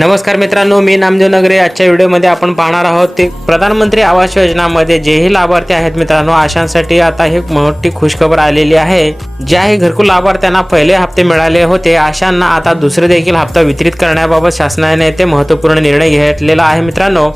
नमस्कार मित्रांनो मी नामदेव नगरे. आजच्या व्हिडिओमध्ये आपण पाहणार आहोत ते प्रधानमंत्री आवास योजनामध्ये जेही लाभार्थी आहेत मित्रांनो अशांसाठी आता ही मोठी खुशखबर आलेली आहे. ज्याही घरकुल लाभार्थ्यांना पहिले हप्ते मिळाले होते अशांना आता दुसरे देखील हप्ता वितरित करण्याबाबत शासनाने ते महत्त्वपूर्ण निर्णय घेतलेला आहे मित्रांनो.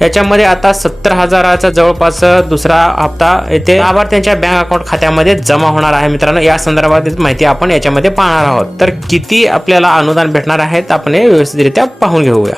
याच्यामध्ये आता सत्तर हजाराचा जवळपास दुसरा हप्ता येथे लाभार्थ्यांच्या बँक अकाउंट खात्यामध्ये जमा होणार आहे. मित्रांनो या संदर्भातील माहिती आपण याच्यामध्ये पाहणार आहोत. तर किती आपल्याला अनुदान भेटणार आहेत आपण हे व्यवस्थितरित्या पाहून घेऊया.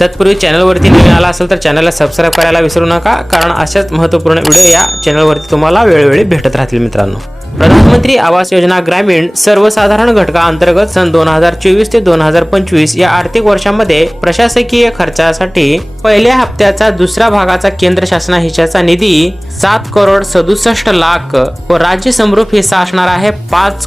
तत्पूर्वी चॅनलवरती नवीन आला असेल तर चॅनलला सबस्क्राईब करायला विसरू नका कारण अशाच महत्त्वपूर्ण व्हिडिओ या चॅनलवरती तुम्हाला वेळोवेळी भेटत राहतील मित्रांनो. प्रधानमंत्री आवास योजना ग्रामीण सर्वसाधारण घटका अंतर्गत सन दोन हजार चोवीस ते दोन हजार पंचवीस या आर्थिक वर्षामध्ये प्रशासकीय खर्चासाठी पहिल्या हप्त्याचा दुसऱ्या भागाचा केंद्र शासना हिशाचा निधी सात करोड सदुसष्ट लाख व राज्य समरूप हिस्सा असणार आहे पाच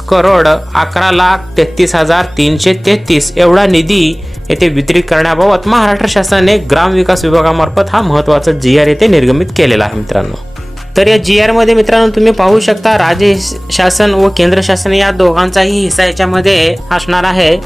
करोड अकरा लाख तेहतीस हजार तीनशे तेहतीस एवढा निधी येथे वितरित करण्याबाबत महाराष्ट्र शासनाने ग्रामविकास विभागामार्फत हा महत्त्वाचा जी आर येथे निर्गमित केलेला आहे मित्रांनो. तर या जी आरमध्ये मित्रांनो तुम्ही पाहू शकता राज्य शासन व केंद्र शासन या दोघांचाही हिस्सा याच्यामध्ये असणार आहे.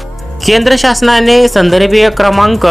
केंद्र शासनाने संदर्भीय क्रमांक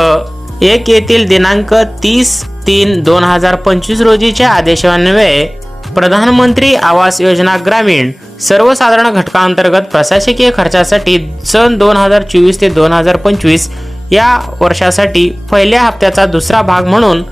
एक येथील दिनांक तीस तीन दोन हजार पंचवीस रोजीच्या आदेशान्वये प्रधानमंत्री आवास योजना ग्रामीण सर्वसाधारण घटकांतर्गत प्रशासकीय खर्चासाठी सन दोन हजार चोवीस ते दोन हजार पंचवीस या वर्षासाठी पहिल्या हप्त्याचा दुसरा भाग म्हणून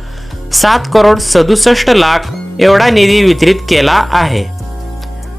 सात करोड सदुसष्ट लाख एवढा निधी वितरित केला आहे.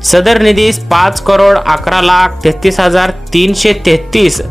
सदर निधीस पाच करोड अकरा लाख तेहतीस हजार तीनशे तेहतीस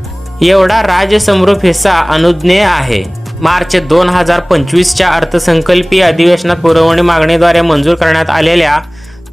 एवढा राज्यसमरूप हिस्सा अनुज्ञेय आहे. मार्च दोन हजार पंचवीसच्या अर्थसंकल्पीय अधिवेशनात पुरवणी मागणीद्वारे मंजूर करण्यात आलेल्या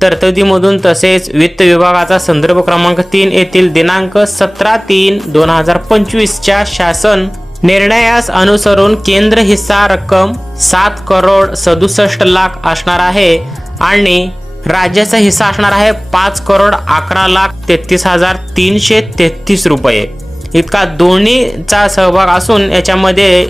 तरतुदीमधून तसेच वित्त विभागाचा संदर्भ क्रमांक तीन येथील दिनांक सतरा तीन दोन हजार पंचवीसच्या शासन निर्णयास अनुसरून केंद्र हिस्सा रक्कम सात करोड सदुसष्ट लाख असणार आहे आणि राज्याचा हिस्सा असणार आहे पाच करोड अकरा लाख तेहतीस हजार तीनशे तेहतीस रुपये. इतका दोन्हीचा सहभाग असून याच्यामध्ये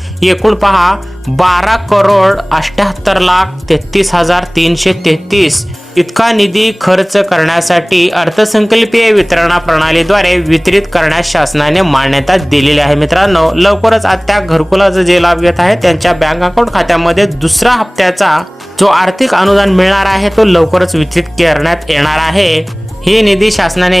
एकूण पहा बारा करोड अठ्याहत्तर लाख तेहतीस हजार तीनशे तेहतीस इतका निधी खर्च करण्यासाठी अर्थसंकल्पीय वितरणा प्रणालीद्वारे वितरित करण्यास शासनाने मान्यता दिलेली आहे. मित्रांनो लवकरच आता घरकुलाचा जे लाभ घेत आहे त्यांच्या बँक अकाउंट खात्यामध्ये दुसरा हप्त्याचा जो आर्थिक अनुदान मिळणार आहे तो लवकरच वितरित करण्यात येणार आहे. ही निधी शासनाने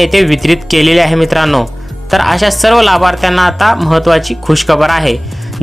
येथे वितरित केलेली आहे मित्रांनो. तर अशा सर्व लाभार्थ्यांना आता महत्वाची खुशखबर आहे.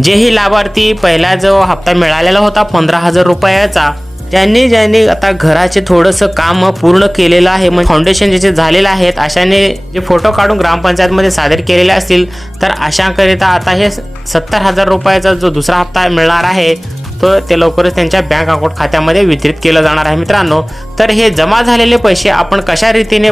जेही लाभार्थी पहिला जो हप्ता मिळालेला होता पंधरा हजार रुपयाचा ज्यांनी ज्यांनी आता घराचे थोडंसं काम पूर्ण केलेलं आहे म्हणजे फाउंडेशन ज्याचे झालेलं आहेत अशाने जे फोटो काढून ग्रामपंचायतमध्ये सादर केलेले असतील तर अशाकरिता आता हे सत्तर हजार रुपयाचा जो दुसरा हप्ता मिळणार आहे तो ते लवकरच त्यांच्या बँक अकाउंट खात्यामध्ये वितरित केलं जाणार आहे मित्रांनो. तर हे जमा झालेले पैसे आपण कशा रीतीने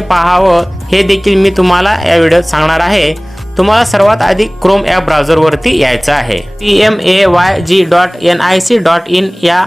पाहावं हे देखील मी तुम्हाला या व्हिडिओत सांगणार आहे. तुम्हाला सर्वात आधी क्रोम ॲप ब्राउझरवरती यायचं आहे. P M A Y G dot N I C dot in या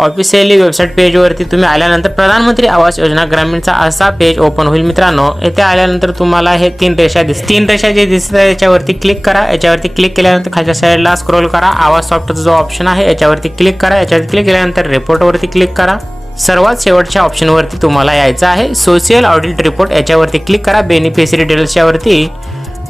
ऑफिशियली वेबसाईट पेजवरती तुम्ही आल्यानंतर प्रधानमंत्री आवास योजना ग्रामीणचा असा पेज ओपन होईल. मित्रांनो येथे आल्यानंतर तुम्हाला हे तीन रेषा दिस तीन रेषा जे दिसत आहे याच्यावरती क्लिक करा. याच्यावरती क्लिक केल्यानंतर खालच्या साईडला स्क्रोल करा. आवाज सॉफ्टचा जो ऑप्शन आहे याच्यावरती क्लिक करा. याच्यावरती क्लिक केल्यानंतर रिपोर्टवरती क्लिक करा. सर्वात शेवटच्या ऑप्शनवरती तुम्हाला यायचं आहे. सोशल ऑडिट रिपोर्ट याच्यावरती क्लिक करा. बेनिफिशरी डिटेल्सच्यावरती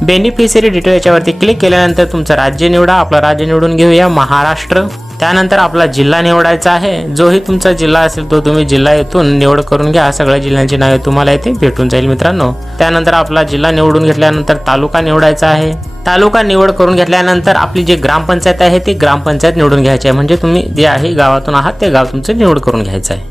बेनिफिशरी डिटेल याच्यावरती क्लिक केल्यानंतर तुमचं राज्य निवडा. आपलं राज्य निवडून घेऊया. महाराष्ट्र. त्यानंतर आपला जिल्हा निवडायचा आहे. जोही तुमचा जिल्हा असेल तो तुम्ही जिल्हा येथून निवड करून घ्या. सगळ्या जिल्ह्यांची नावे तुम्हाला इथे भेटून जाईल मित्रांनो. त्यानंतर आपला जिल्हा निवडून घेतल्यानंतर तालुका निवडायचा आहे. तालुका निवड करून घेतल्यानंतर आपली जी ग्रामपंचायत आहे ती ग्रामपंचायत निवडून घ्यायची आहे. म्हणजे तुम्ही जे आहे गावातून आहात ते गाव तुमचं निवड करून घ्यायचं आहे.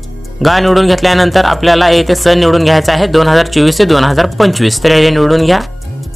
गाव निवडून घेतल्यानंतर आपल्याला येथे सण निवडून घ्यायचा आहे. दोन हजार चोवीस ते दोन हजार पंचवीस. तर हे निवडून घ्या.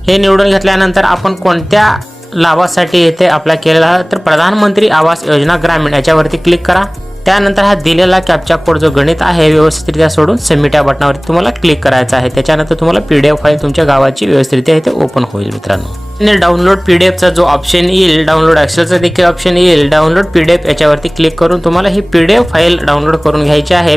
हे निवडून घेतल्यानंतर आपण कोणत्या लाभासाठी येथे अप्लाय केलेला तर प्रधानमंत्री आवास योजना ग्रामीण याच्यावरती क्लिक करा. त्यानंतर हा दिलेला कॅपचा कोड जो गणित आहे व्यवस्थितरित्या सोडून सबमिट या बटनावरती तुम्हाला क्लिक करायचा आहे. त्याच्यानंतर तुम्हाला पी डी एफ फाईल तुमच्या गावाची व्यवस्थितरित्या इथे ओपन होईल मित्रांनो. डाउनलोड पी डी एफचा जो ऑप्शन येईल डाउनलोड एक्सेलचा देखील ऑप्शन येईल. डाउनलोड पी डी एफ याच्यावरती क्लिक करून तुम्हाला ही P D F file download करून घ्यायची आहे.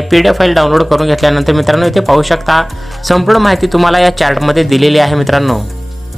P D F file download करून घेतल्यानंतर मित्रांनो इथे पाहू शकता संपूर्ण माहिती तुम्हाला या चार्टमध्ये दिलेली आहे मित्रांनो.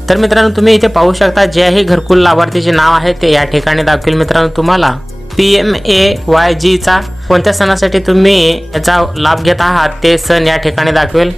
तर मित्रांनो तुम्ही इथे पाहू शकता जे आहे घरकुल लाभार्थीचे नाव आहे ते या ठिकाणी दाखवेल मित्रांनो तुम्हाला. पी एम ए वाय जीचा कोणत्या सणासाठी तुम्ही याचा लाभ घेत आहात ते सण या ठिकाणी दाखवेल.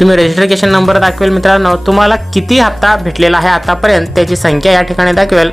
तुम्ही रजिस्ट्रेशन नंबर दाखवेल मित्रांनो तुम्हाला किती हप्ता भेटलेला आहे आतापर्यंत त्याची संख्या या ठिकाणी दाखवेल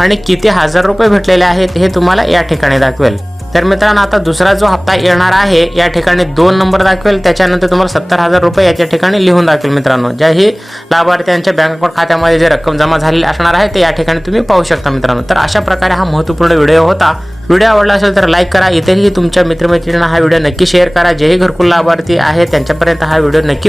आणि किती हजार रुपये भेटलेले आहेत हे तुम्हाला या ठिकाणी दाखवेल. तर मित्रांनो आता दुसरा जो हप्ता येणार आहे या ठिकाणी दोन नंबर दाखवेल. त्याच्यानंतर तुम्हाला सत्तर हजार रुपये याच्या ठिकाणी लिहून दाखवेल मित्रांनो. ज्याही लाभार्थ्यांच्या बँक अकाउंट खात्यामध्ये जे रक्कम जमा झालेली असणार आहे ते या ठिकाणी तुम्ही पाहू शकता मित्रांनो. तर अशा प्रकारे हा महत्त्वपूर्ण व्हिडिओ होता. व्हिडिओ आवडला असेल तर लाईक करा. इतरही तुमच्या मित्रमैत्रिणींना हा व्हिडिओ नक्की शेअर करा. जेही घरकुल लाभार्थी आहे. त्यांच्यापर्यंत हा व्हिडिओ नक्की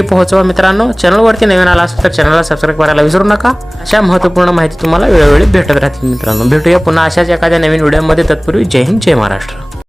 पोहोचवा मित्रांनो. चॅनलवरती नवीन आला असेल तर चॅनलला सबस्क्राईब करायला विसरू नका. अशा महत्त्वपूर्ण माहिती तुम्हाला वेळोवेळी भेटत राहतील मित्रांनो. भेटूया पुन्हा अशाच एखाद्या नवीन व्हिडिओमध्ये. तत्पूर्वी जय हिंद जय महाराष्ट्र.